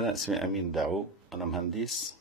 أنا اسمي أمين داعو أنا مهندس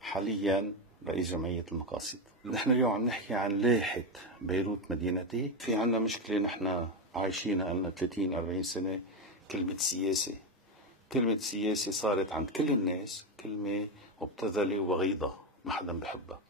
حاليا رئيس جمعية المقاصد. نحن اليوم عم نحكي عن لائحة بيروت مدينتي. في عنا مشكلة نحن عايشينها لنا 30 40 سنة كلمة سياسة. كلمة سياسة صارت عند كل الناس كلمة مبتذلة وغيضة ما حدا بحبها.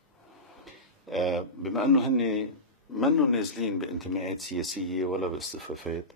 آه، بما إنه هن منهم نازلين بانتماءات سياسية ولا باصطفافات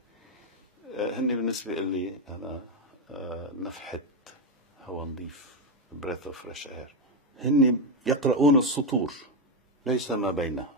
آه، هن بالنسبة لي أنا آه، نفحة هواء نظيف breath of fresh air. هن يقرؤون السطور ليس ما بينها.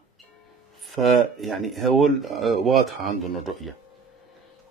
فيعني هول واضحة عندهم الرؤية.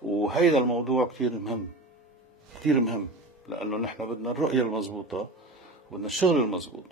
وهيدا الموضوع كتير مهم كتير مهم لأنه نحن بدنا الرؤية المضبوطة بدنا الشغل المضبوط.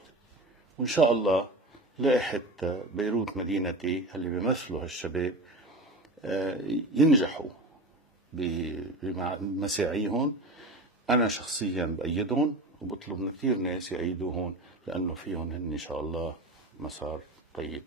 وإن شاء الله لائحة بيروت مدينتي اللي بيمثلوا هالشباب ينجحوا بمساعيهم. أنا شخصيا بأيدهم وبطلب من كثير ناس يأيدوهم لأنه فيهم هن إن شاء الله مسار طيب.